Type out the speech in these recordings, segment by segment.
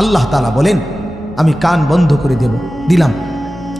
আল্লাহ তালা বলেন, আমি কান বন্ধ করে দেব, দিলাম।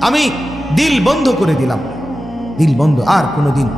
আমি দিল বন্ধ করে দিলাম। দিল বন্ধ আর কোনো দিন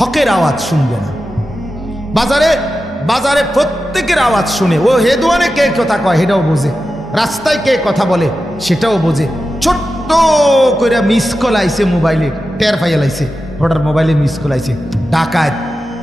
হকের আওয়াজ শুনবে না। বাজারে বাজারে প্রত্যেকের আওয়াজ শুনে, ও হেদুয়ানে কে কথা কয় সেটাও বোঝে। রাস্তায় কে কথা বলে সেটাও বোঝে। ছোট্ট করে মিস কল আইসে মোবাইলে টের ফাইল আইছে। হঠাৎ মোবাইলে মিস কল আইছে। ডাকাত,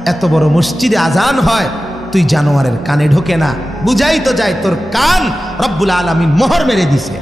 এত বড় মসজিদে আজান হয়। তুই জানোয়ারের কানে ঢোকে না। বুঝাই তো যায় তোর কান। রব্বুল আলমিন মোহর মেরে দিছে।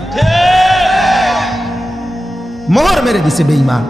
মোহর মেরে দিছে বেঈমান।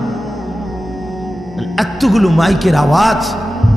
এতগুলো মাইকের আওয়াজ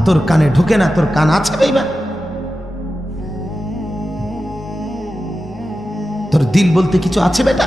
তোর কানে ঢোকে না, তোর কান আছে বেইমান তোর দিল বলতে কিছু আছে বেটা?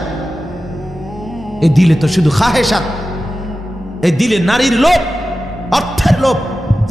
এই দিলে তো শুধু খাহেসাত এই দিলে নারীর লোভ, অর্থের লোভ,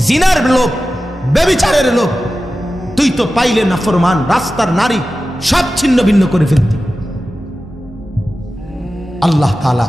জিনার লোভ, বেবিচারের লোভ। তুই তো পাইলে না ফরমান, রাস্তার নারী, সব ছিন্ন ভিন্ন করে ফেলতি। আল্লাহ তালা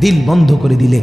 দিল বন্ধ করে দিলে,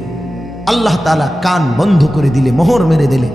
আল্লাহ তালা কান বন্ধ করে দিলে, মোহর মেরে দিলে।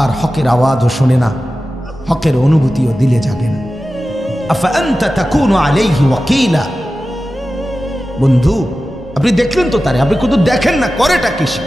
আর হকের আওয়াজও শোনে না, হকের অনুভূতিও দিলে জাগে না। বন্ধু, আপনি দেখলেন তো তারে, আপনি শুধু দেখেন না, করেটা কিসে?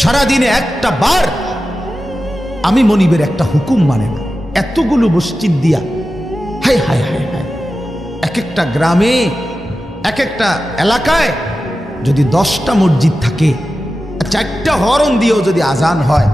সারাদিনে একটা বার আমি মনিবের একটা হুকুম মানে না। এতগুলো মসজিদ দিয়া, হায় হায় হায় হায় এক একটা গ্রামে এক একটা এলাকায় যদি দশটা মসজিদ থাকে, চারটা হরণ দিয়েও যদি আজান হয়,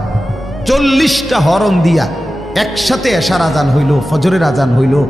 চল্লিশটা হরণ দিয়া একসাথে এশার আজান হইল, ফজরের আজান হইল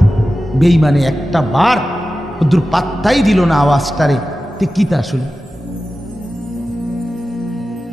বেইমানে একটা বার ওদূর পাত্তাই দিল না আওয়াজটারে। তে কি তা আসলে?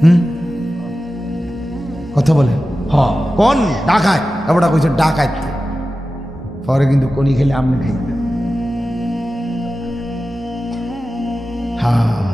হুম? কথা বলেন। হ, কোন? ডাকায় এবার কইছে ডাকায় পরে কিন্তু কোনি খেলে আমনে খাইবে হ্যাঁ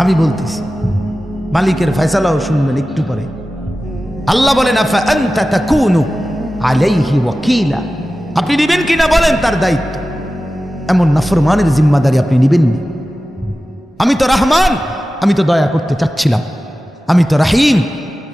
আমি বলতেছি, মালিকের ফয়সালাও শুনবেন একটু পরে। আল্লাহ বলেন আলাইহি ওয়াকিলা। আপনি নেবেন কিনা বলেন তার দায়িত্ব। এমন নাফরমানের জিম্মাদারি আপনি নেবেননি। আমি তো রহমান, আমি তো দয়া করতে চাচ্ছিলাম। আমি তো রাহিম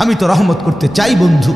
আমি তো রহমত করতে চাই, বন্ধু।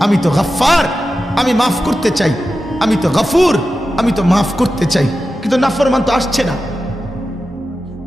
আমি তো গফফার। আমি মাফ করতে চাই। আমি তো গফুর। আমি তো মাফ করতে চাই। কিন্তু নাফরমান তো আসছে না।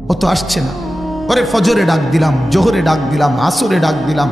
ও তো আসছে না। পরে ফজরে ডাক দিলাম, জোহরে ডাক দিলাম, আসরে ডাক দিলাম,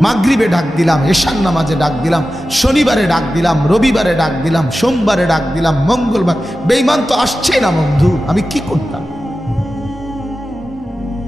মাগরিবে ডাক দিলাম এশান নামাজে ডাক দিলাম, শনিবারে ডাক দিলাম, রবিবারে ডাক দিলাম, সোমবারে ডাক দিলাম, মঙ্গলবার। বেইমান তো আসছে না, বন্ধু। আমি কি করতাম?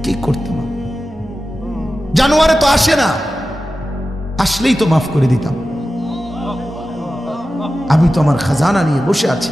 কি করতাম জানুয়ারে তো আসে না। আসলেই তো মাফ করে দিতাম। আমি তো আমার খাজানা নিয়ে বসে আছি।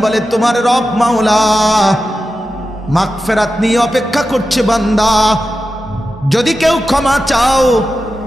বলে তোমার রব মাওলা নিয়ে অপেক্ষা করছে বান্দা। যদি কেউ ক্ষমা চাও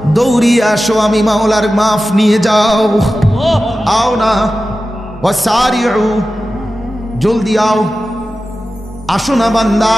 দৌড়িয়ে আসো আমি মাওলার মাফ নিয়ে যাও। আও না। ও সারি জলদি আও। আসো না বান্দা।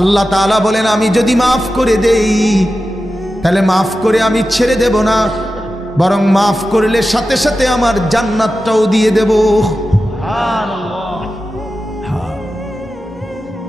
আল্লাহ তালা বলেন, আমি যদি মাফ করে দেই, তাহলে মাফ করে আমি ছেড়ে দেব না, বরং মাফ করলে সাথে সাথে আমার জান্নাতটাও দিয়ে দেব।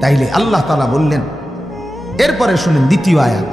তাইলে আল্লাহ তালা বললেন, এরপরে শুনেন দ্বিতীয় আয়াত।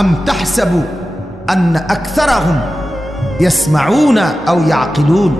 আম তাহসাবু আন্না আকসারাহুম ইয়াসমাউনা আও ইয়াকিলুন।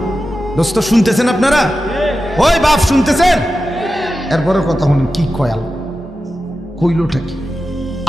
দোস্ত, শুনতেছেন আপনারা? ওই বাপ, শুনতেছেন? এরপরে কথা শুনেন কি কয় আল্লাহ? কইলটা কি?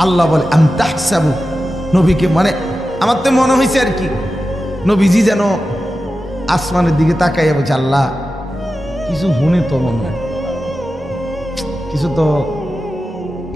আল্লাহ বলে, আম তাহসাবু। নবীকে মানে আমার তো মনে হয়েছে আর কি, নবীজি যেন আসমানের দিকে তাকাইয়া বলছে, আল্লাহ, কিছু শুনে তো মনে কিছু তো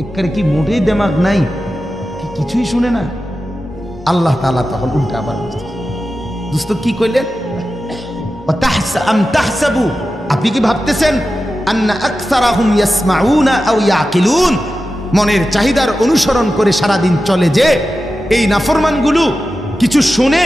একারে কি মোটেই দেমাগ নাই? কি কিছুই শুনে না? আল্লাহ তালা তখন উল্টা আবার দোস্ত, কি কইলেন? আপনি কি ভাবতেছেন? মনের চাহিদার অনুসরণ করে সারাদিন চলে যে, এই নাফরমানগুলো কিছু শুনে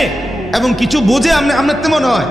এবং কিছু বোঝে আপনি আপনার তো মনে হয়।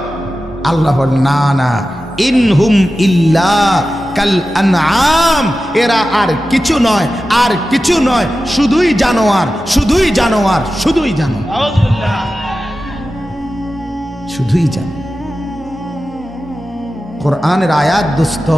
আল্লাহ না না ইনহুম ইল্লা কাল আনআম। এরা আর কিছু নয়, আর কিছু নয়, শুধুই জানোয়ার শুধুই জানোয়ার শুধুই জানোয়ার। শুধুই জানো। কোরআনের আয়াত দোস্ত,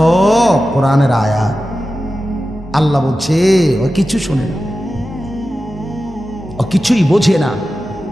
কোরআনের আয়াত। আল্লাহ বলছে, ও কিছু শোনে না। ও কিছুই বোঝে না।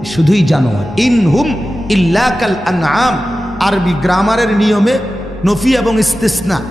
শুধুই জানোয়ার। ইন হুম ইল্লাকাল আনআম। আরবি গ্রামারের নিয়মে নফি এবং ইস্তেসনা,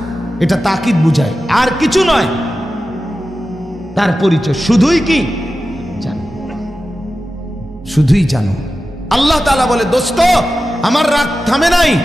এটা তাকিদ বুঝায়। আর কিছু নয়, তার পরিচয়। শুধুই কি? জানো। শুধুই জানো। আল্লাহ তাআলা বলে, দোস্ত, আমার রাগ থামে নাই।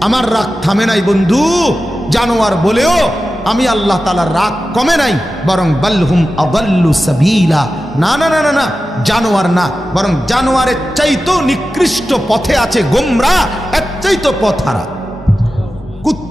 আমার রাগ থামে নাই, বন্ধু। জানোয়ার বলেও, আমি আল্লাহ তালার রাগ কমে নাই, বরং বাল্হুম আবাল্লু সাবিলা। না না না না না, জানোয়ার না, বরং জানোয়ারের চাইতো নিকৃষ্ট পথে আছে গোমরা, এর চাইতো পথ হারা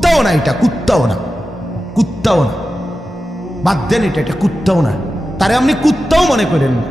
কুত্তাও না এটা কুত্তাও না কুত্তাও না বাদ দেন এটা এটা কুত্তাও না তারে আপনি কুত্তাও মনে করেন না,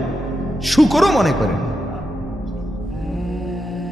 শুকরও মনে করেন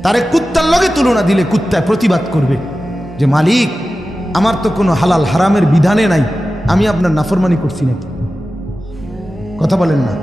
তারে কুত্তার লগে তুলনা দিলে কুত্তায় প্রতিবাদ করবে যে, মালিক, আমার তো কোনো হালাল হারামের বিধানে নাই, আমি আপনার নাফরমানি করছি নাকি? কথা বলেন না।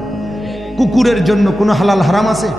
কুকুরের জন্য কোনো হালাল হারাম আছে?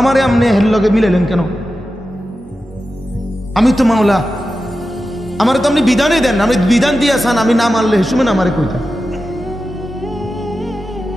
আমারে আপনি হের লগে মিলেলেন কেন? আমি তো মাওলা, আমার তো আপনি বিধানই দেন আমি বিধান দিয়ে আসান, আমি না মানলে হেসুমেন আমারে কইতা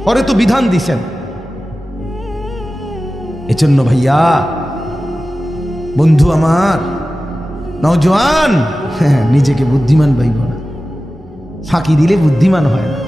পরে তো বিধান দিছেন। এজন্য ভাইয়া, বন্ধু আমার নজওয়ান হ্যাঁ নিজেকে বুদ্ধিমান ভাইব না। ফাঁকি দিলে বুদ্ধিমান হয় না।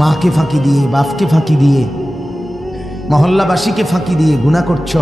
মাকে ফাঁকি দিয়ে, বাপকে ফাঁকি দিয়ে, মহল্লাবাসীকে ফাঁকি দিয়ে গুণা করছ।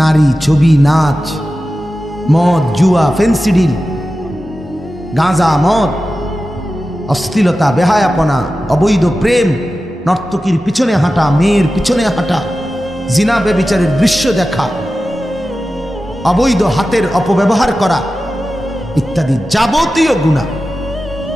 নারী, ছবি, নাচ, মদ, জুয়া ফেন্সিডিল গাঁজা, মদ, অশ্লীলতা, বেহায়াপনা, অবৈধ প্রেম, নর্তকীর পিছনে হাঁটা, মেয়ের পিছনে হাঁটা, জিনা বেবিচারের দৃশ্য দেখা, অবৈধ হাতের অপব্যবহার করা ইত্যাদি যাবতীয় গুণা।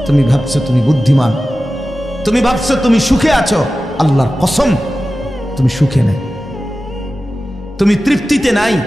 তুমি ভাবছ তুমি বুদ্ধিমান, তুমি ভাবছ তুমি সুখে আছো, আল্লাহর কসম তুমি সুখে নেই। তুমি তৃপ্তিতে নাই,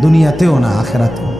দুনিয়াতেও না, আখেরাতেও।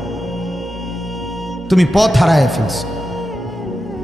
তুমি পথ হারায় ফেলছো।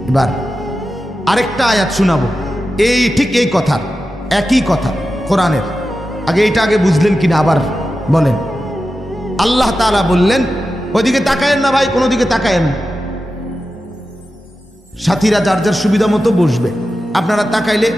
এবার আরেকটা আয়াত শোনাবো। এই ঠিক এই কথার, একই কথা কোরআনের। আগে এইটা আগে বুঝলেন কিনা আবার বলেন। আল্লাহ তাআলা বললেন, ওইদিকে তাকায়েন না ভাই কোনো দিকে তাকায়েন সাথীরা যার যার সুবিধা মতো বসবে। আপনারা তাকাইলে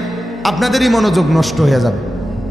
আপনাদেরই মনোযোগ নষ্ট হয়ে যাবে।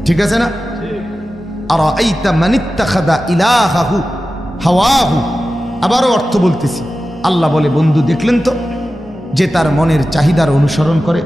ঠিক আছে না? ইলাহাহু হাওয়াহু। আবারও অর্থ বলতেছি আল্লাহ বলে বন্ধু দেখলেন তো যে তার মনের চাহিদার অনুসরণ করে?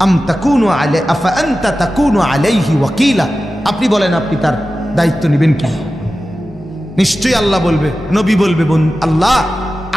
আম তাকুনু আলে আফা আনতা তাকুনু আলাইহি ওয়াকিলা? আপনি বলেন আপনি তার দায়িত্ব নেবেন কি? নিশ্চয়ই আল্লাহ বলবে নবী বলবে বোন আল্লাহ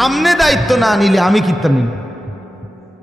আমনে দায়িত্ব না নিলে আমি কিতাম নিব?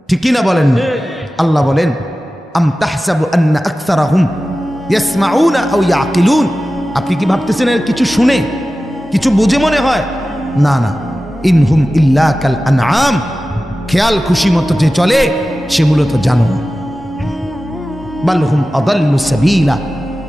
ঠিক কি না? বলেন আল্লাহ বলেন আম তাহসাবু আন্না আকসারাহুম। আপনি কি ভাবতেছেন এর কিছু শুনে, কিছু বুঝে মনে হয়? না না। ইনহুম ইল্লা কাল আনআম। খেয়াল খুশি মতো যে চলে, সে মূলত জানো। আদাল্লু সাবিলা,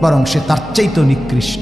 বরং সে তার চাইতো নিকৃষ্ট।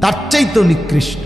তার চাইতো নিকৃষ্ট।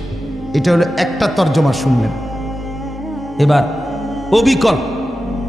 এটা হলো একটা তর্জমা শুনলেন। এবার অবিকল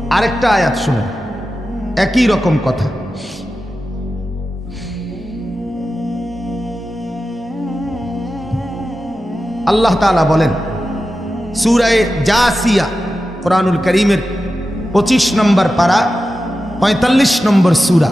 আরেকটা আয়াত শুনেন। একই রকম কথা। আল্লাহ তাআলা বলেন, সুরায় জাসিয়া, কোরআনুল করিমের পঁচিশ নম্বর পারা, পঁয়তাল্লিশ নম্বর সুরা।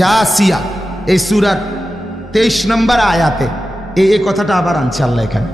জাসিয়া, এই সুরার তেইশ নম্বর আয়াতে এই এই কথাটা আবার আনছে আল্লাহ এখানে।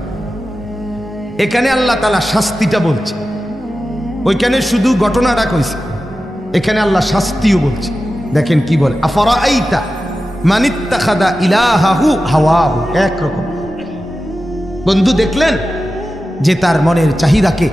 এখানে আল্লাহ তালা শাস্তিটা বলছে। ওইখানে শুধু ঘটনাটা কইছে, এখানে আল্লাহ শাস্তিও বলছে। দেখেন কি বলে আফরা আইতা মানিত্তা খাদা ইলাহাহু হাওয়াহু? একরকম বন্ধু দেখলেন যে তার মনের চাহিদাকে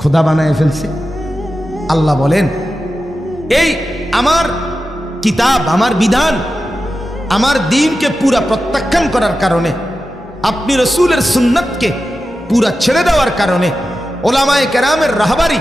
খোদা বানায় ফেলছে? আল্লাহ বলেন, এই আমার কিতাব, আমার বিধান, আমার দিনকে পুরা প্রত্যাখ্যান করার কারণে, আপনি রসুলের সুন্নতকে পুরা ছেড়ে দেওয়ার কারণে, ওলামায় কেরামের রাহবারি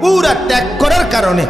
পুরা ত্যাগ করার কারণে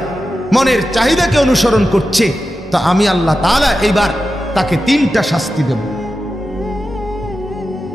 মনের চাহিদাকে অনুসরণ করছে, তো আমি আল্লাহ তালা এইবার তাকে তিনটা শাস্তি দেব।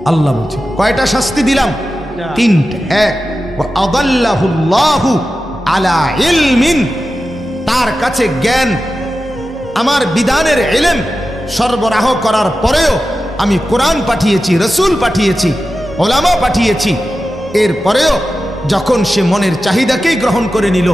আল্লাহ বলছে কয়টা শাস্তি দিলাম? তিনটা। এক আদাল্লাহুল্লাহু আলা ইলমিন। তার কাছে জ্ঞান আমার বিধানের এলেম সরবরাহ করার পরেও আমি কোরআন পাঠিয়েছি রসুল পাঠিয়েছি ওলামা পাঠিয়েছি। এরপরেও যখন সে মনের চাহিদাকেই গ্রহণ করে নিল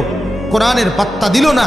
কোরআনের পাত্তা দিল না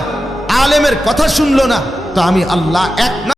আলেমের কথা শুনল না তো আমি আল্লাহ এক না